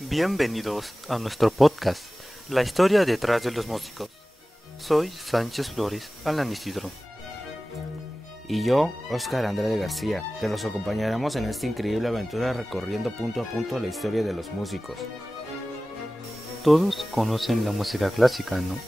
Bienvenidos a nuestro podcast, La historia detrás de los músicos. Soy Sánchez Flores, Alan Isidro. Y yo, Óscar Andrade García, que los acompañaremos en esta increíble aventura recorriendo punto a punto la historia de los músicos. Todos conocen la música clásica, ¿no?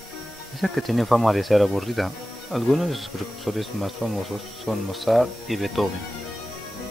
Esa que tiene fama de ser aburrida. Algunos de sus precursores más famosos son Mozart y Beethoven.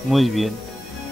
Muy bien,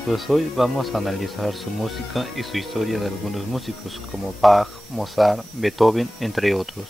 pues hoy vamos a analizar su música y su historia de algunos músicos como Bach, Mozart, Beethoven, entre otros.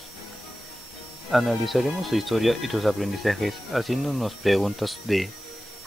Analizaremos su historia y sus aprendizajes haciéndonos preguntas de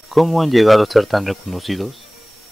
¿Cómo han llegado a ser tan reconocidos?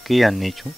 ¿Qué han hecho?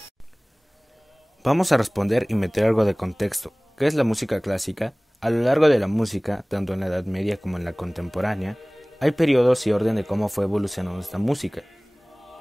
Vamos a responder y meter algo de contexto. ¿Qué es la música clásica? A lo largo de la música, tanto en la Edad Media como en la contemporánea, hay periodos y orden de cómo fue evolucionando esta música.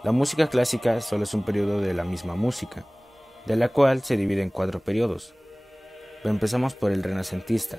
La música clásica solo es un periodo de la misma música, de la cual se divide en cuatro periodos. Empezamos por el renacentista.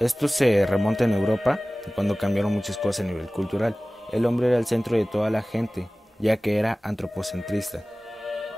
Esto se remonta en Europa, cuando cambiaron muchas cosas a nivel cultural. El hombre era el centro de toda la gente, ya que era antropocentrista,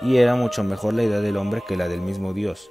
y era mucho mejor la idea del hombre que la del mismo Dios.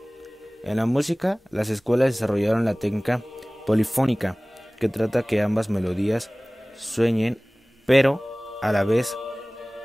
En la música, las escuelas desarrollaron la técnica polifónica, que trata que ambas melodías sueñen, pero a la vez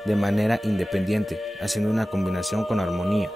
de manera independiente, haciendo una combinación con armonía.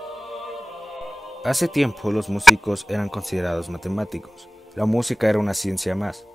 Hace tiempo los músicos eran considerados matemáticos, la música era una ciencia más.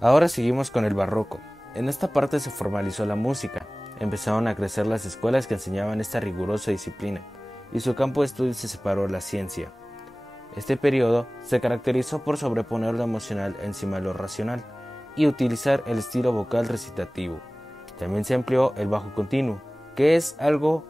Ahora seguimos con el barroco. En esta parte se formalizó la música, empezaron a crecer las escuelas que enseñaban esta rigurosa disciplina, y su campo de estudio se separó la ciencia. Este periodo se caracterizó por sobreponer lo emocional encima de lo racional y utilizar el estilo vocal recitativo. También se empleó el bajo continuo, que es algo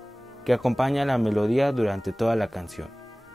que acompaña la melodía durante toda la canción.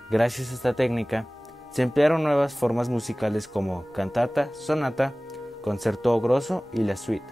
Gracias a esta técnica, se emplearon nuevas formas musicales como cantata, sonata, concerto grosso y la suite.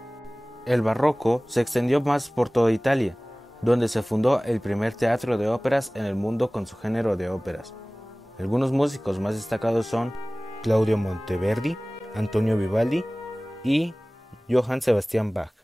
El barroco se extendió más por toda Italia, donde se fundó el primer teatro de óperas en el mundo con su género de óperas. Algunos músicos más destacados son Claudio Monteverdi, Antonio Vivaldi y Johann Sebastian Bach.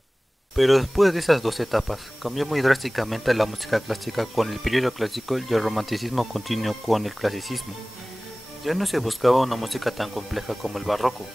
Pero después de esas dos etapas, cambió muy drásticamente la música clásica con el periodo clásico y el romanticismo continuo con el clasicismo. Ya no se buscaba una música tan compleja como el barroco,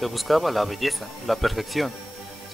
se buscaba la belleza, la perfección.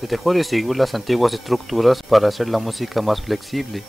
Se dejó de seguir las antiguas estructuras para hacer la música más flexible.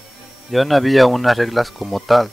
Ya no había unas reglas como tal,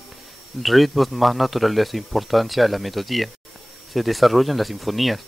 ritmos más naturales e importancia a la melodía. Se desarrollan las sinfonías.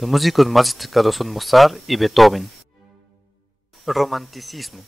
Los músicos más destacados son Mozart y Beethoven. Romanticismo.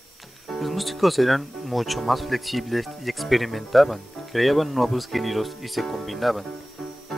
Los músicos eran mucho más flexibles y experimentaban, creaban nuevos géneros y se combinaban.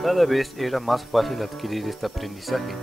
Cada vez era más fácil adquirir este aprendizaje.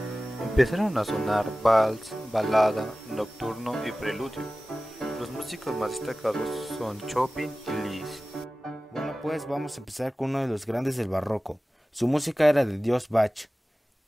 Empezaron a sonar vals, balada, nocturno y preludio. Los músicos más destacados son Chopin y Liszt. Bueno, pues vamos a empezar con uno de los grandes del barroco. Su música era de Dios Bach.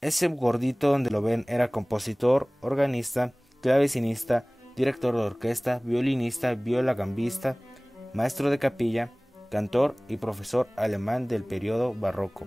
Ese gordito donde lo ven era compositor, organista, clavecinista, director de orquesta, violinista, violagambista, maestro de capilla, cantor y profesor alemán del periodo barroco.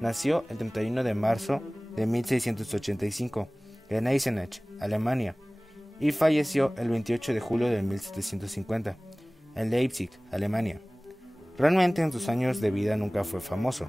Nació el 31 de marzo de 1685 en Eisenach, Alemania, y falleció el 28 de julio de 1750 en Leipzig, Alemania. Realmente en sus años de vida nunca fue famoso,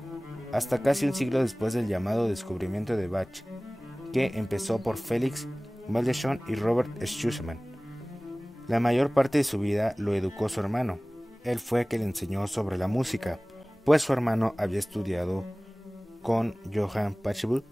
hasta casi un siglo después del llamado descubrimiento de Bach, que empezó por Félix Mendelssohn y Robert Schumann. La mayor parte de su vida lo educó su hermano. Él fue que le enseñó sobre la música, pues su hermano había estudiado con Johann Pachelbel,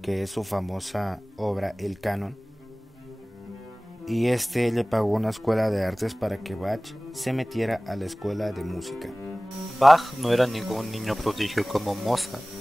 que es su famosa obra El Canon, y este le pagó una escuela de artes para que Bach se metiera a la escuela de música. Bach no era ningún niño prodigio como Mozart.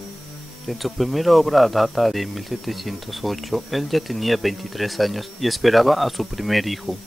En su primera obra data de 1708, él ya tenía 23 años y esperaba a su primer hijo.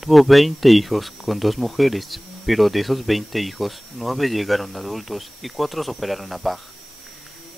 Tuvo 20 hijos con dos mujeres, pero de esos 20 hijos, 9 llegaron adultos y 4 superaron a Bach.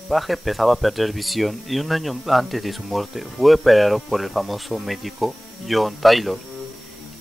Bach empezaba a perder visión y un año antes de su muerte fue operado por el famoso médico John Taylor,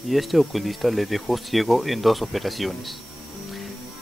y este oculista le dejó ciego en dos operaciones.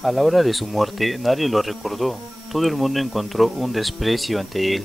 A la hora de su muerte nadie lo recordó, todo el mundo encontró un desprecio ante él,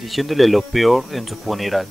diciéndole lo peor en su funeral.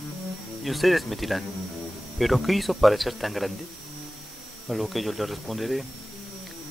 Y ustedes me dirán, ¿pero qué hizo para ser tan grande? A lo que yo le responderé,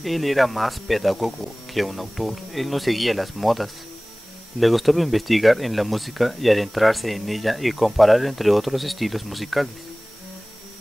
él era más pedagogo que un autor, él no seguía las modas. Le gustaba investigar en la música y adentrarse en ella y comparar entre otros estilos musicales.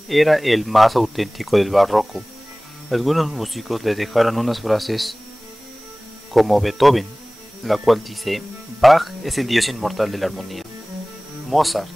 Era el más auténtico del barroco. Algunos músicos le dejaron unas frases como Beethoven, la cual dice, Bach es el dios inmortal de la armonía. Mozart,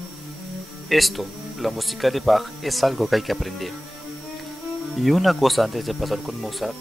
esto, la música de Bach, es algo que hay que aprender. Y una cosa antes de pasar con Mozart,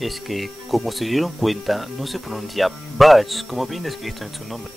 es que, como se dieron cuenta, no se pronuncia Bach como viene escrito en su nombre,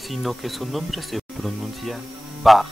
sino que su nombre se pronuncia Bach.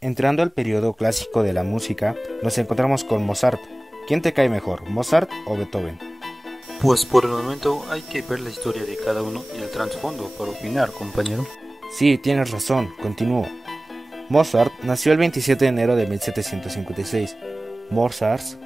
Entrando al periodo clásico de la música, nos encontramos con Mozart. ¿Quién te cae mejor, Mozart o Beethoven? Pues por el momento hay que ver la historia de cada uno y el trasfondo para opinar, compañero. Sí, tienes razón, continúo. Mozart nació el 27 de enero de 1756. Mozart's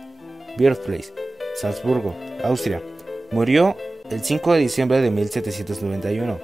Birthplace, Salzburgo, Austria. Murió el 5 de diciembre de 1791,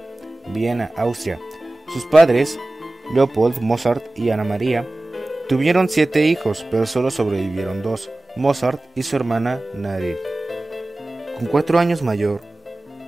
Viena, Austria. Sus padres, Leopold Mozart y Ana María, tuvieron siete hijos, pero solo sobrevivieron dos, Mozart y su hermana Nadine. Con cuatro años mayor,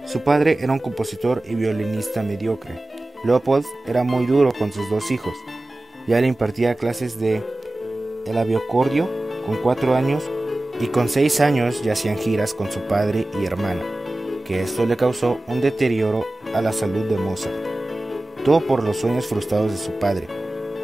su padre era un compositor y violinista mediocre. Leopold era muy duro con sus dos hijos. Ya le impartía clases de el aviocordio con cuatro años y con seis años ya hacían giras con su padre y hermana, que esto le causó un deterioro a la salud de Mozart. Todo por los sueños frustrados de su padre,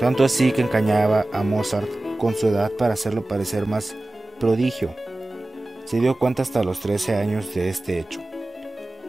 tanto así que engañaba a Mozart con su edad para hacerlo parecer más prodigio. Se dio cuenta hasta los 13 años de este hecho.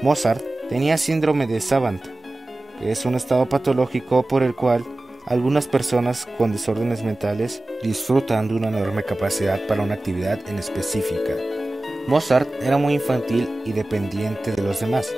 Mozart tenía síndrome de Savant, que es un estado patológico por el cual algunas personas con desórdenes mentales disfrutan de una enorme capacidad para una actividad en específica. Mozart era muy infantil y dependiente de los demás.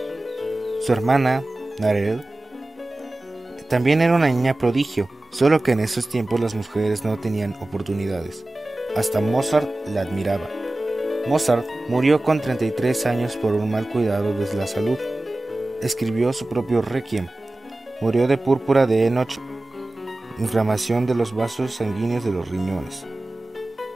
Su hermana, Narel, también era una niña prodigio, solo que en esos tiempos las mujeres no tenían oportunidades. Hasta Mozart la admiraba. Mozart murió con 33 años por un mal cuidado de la salud. Escribió su propio requiem. Murió de púrpura de Enoch inflamación de los vasos sanguíneos de los riñones.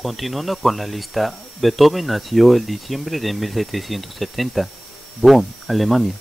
Continuando con la lista, Beethoven nació el diciembre de 1770, Bonn, Alemania.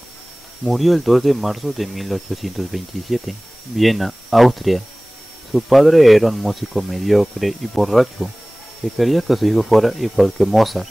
Murió el 2 de marzo de 1827, Viena, Austria. Su padre era un músico mediocre y borracho, que quería que su hijo fuera igual que Mozart.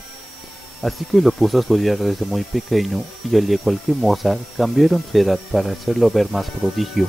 Así que lo puso a estudiar desde muy pequeño y al igual que Mozart cambiaron su edad para hacerlo ver más prodigio.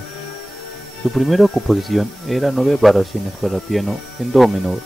Su primera composición era nueve variaciones para piano en do menor.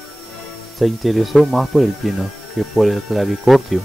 Se interesó más por el piano que por el clavicordio.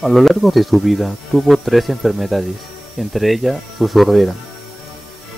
A lo largo de su vida tuvo tres enfermedades, entre ellas su sordera.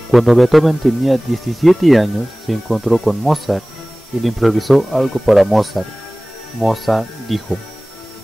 Cuando Beethoven tenía 17 años se encontró con Mozart le improvisó algo para Mozart. Mozart dijo,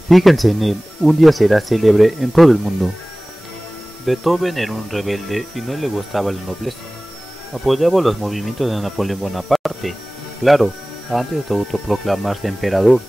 Fíjense en él, un día será célebre en todo el mundo. Beethoven era un rebelde y no le gustaba la nobleza apoyaba los movimientos de Napoleón Bonaparte, claro, antes de autoproclamarse emperador.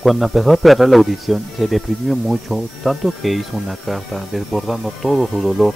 Cuando empezó a perder la audición, se deprimió mucho, tanto que hizo una carta desbordando todo su dolor,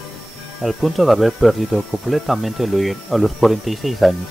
al punto de haber perdido completamente el oír a los 46 años.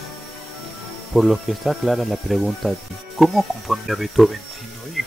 Por lo que está clara la pregunta de ¿cómo componía Beethoven sin oír?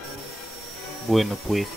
Bueno pues,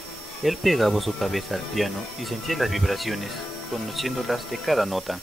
él pegaba su cabeza al piano y sentía las vibraciones, conociéndolas de cada nota.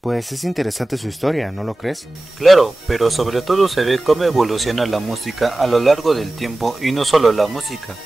Pues es interesante su historia, ¿no lo crees? Claro, pero sobre todo se ve cómo evoluciona la música a lo largo del tiempo y no solo la música.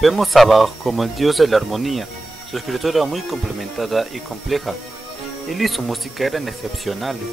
Vemos a Bach como el dios de la armonía, su escritura muy complementada y compleja. Él y su música eran excepcionales.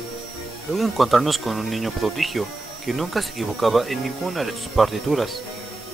Luego encontrarnos con un niño prodigio, que nunca se equivocaba en ninguna de sus partituras,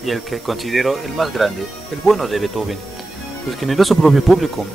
y el que considero el más grande, el bueno de Beethoven, pues generó su propio público.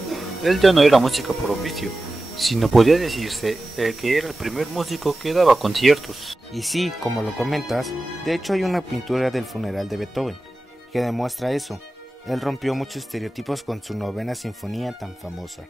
Él ya no era música por oficio, si no podía decirse que era el primer músico que daba conciertos. Y sí, como lo comentas, de hecho hay una pintura del funeral de Beethoven que demuestra eso. Él rompió muchos estereotipos con su novena sinfonía tan famosa.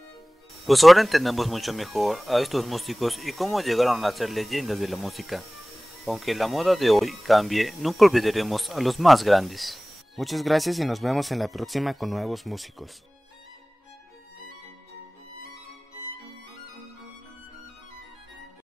Pues ahora entendemos mucho mejor a estos músicos y cómo llegaron a ser leyendas de la música. Aunque la moda de hoy cambie, nunca olvidaremos a los más grandes. Muchas gracias y nos vemos en la próxima con nuevos músicos.